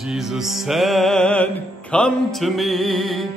Jesus said, Come to me,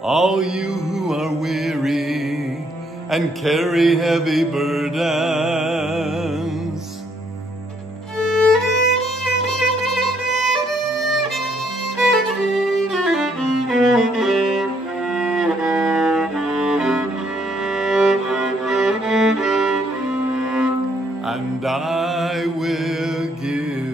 all you who are weary and carry heavy burdens.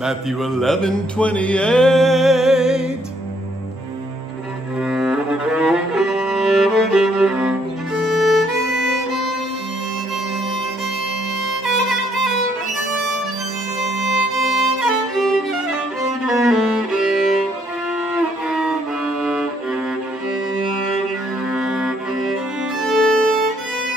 Matthew 11, 28.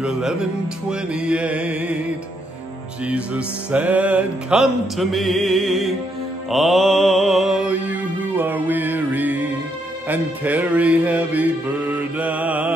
Matthew 11, 28. Jesus said, Come to me, all you who are weary and carry heavy burdens.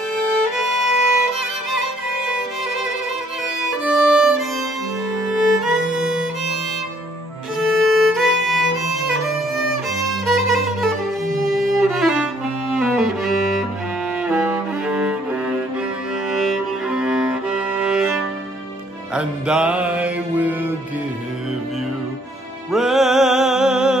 And I will give you rest.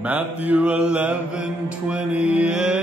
Matthew 11, 28.